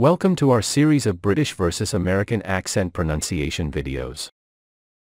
Welcome to our series of British versus American accent pronunciation videos.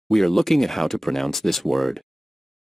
We are looking at how to pronounce this word.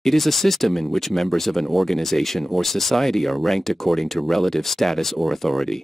It is a system in which members of an organization or society are ranked according to relative status or authority.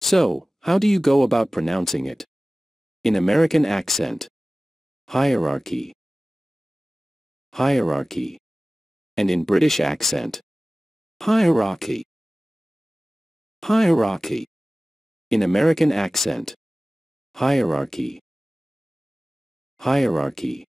So, how do you go about pronouncing it? In American accent. Hierarchy. Hierarchy. And in British accent. Hierarchy. Hierarchy. In American accent. Hierarchy. Hierarchy.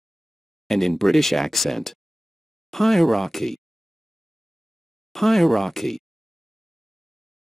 And in British accent. Hierarchy. Hierarchy.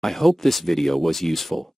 I hope this video was useful.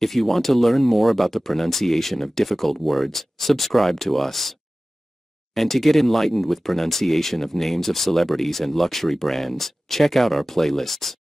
If you want to learn more about the pronunciation of difficult words, subscribe to us. And to get enlightened with pronunciation of names of celebrities and luxury brands, check out our playlists.